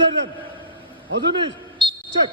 Erdem. Hazır mıyız? Çık.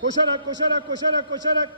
Koşarak, koşarak, koşarak, koşarak.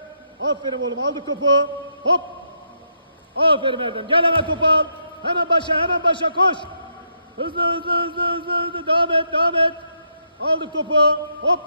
Aferin oğlum aldık topu. Hop. Aferin Erdem. Gel hemen topu al. Hemen başa, hemen başa koş. Hızlı, hızlı, hızlı, hızlı, hızlı. Devam et, devam et. Aldık topu. Hop.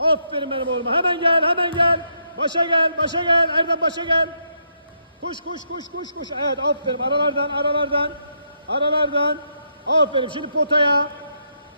Aferin benim oğluma. Hemen gel, hemen gel. Başa gel, başa gel. Erdem başa gel. Koş, koş, koş, koş, koş. Evet, aferin. Aralardan, aralardan. Aralardan. Aferin. Şimdi potaya.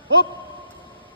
Hop.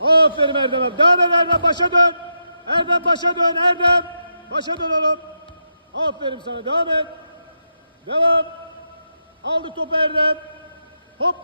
Aferin Erdem. Devam et Erdem. Başa dön. Erdem başa dön. Erdem. Başa dön oğlum. Aferin sana. Devam et. Devam. Aldı topu Erdem. Hop.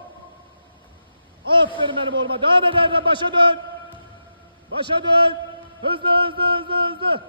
Aferin benim oğluma. Devam et Erdem. Başa dön. Başa dön. Hızlı hızlı hızlı hızlı.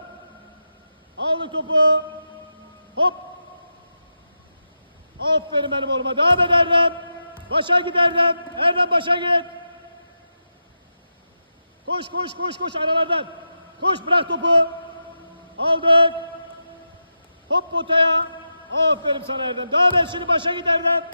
Aldı topu. Hop. Aferin benim oğluma. Devam et Erdem. Başa git Erdem. Erdem başa git. Koş koş koş koş aralardan. Koş bırak topu. Aldık. Hop potaya. Aferin sana Erdem. Devam et şimdi başa git Erdem.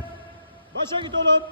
Başa git oğlum.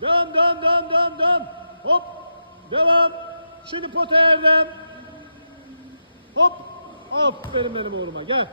Devam devam devam devam devam. Hop. Devam. Şimdi potaya Erdem. Hop. Aferin benim oğluma gel.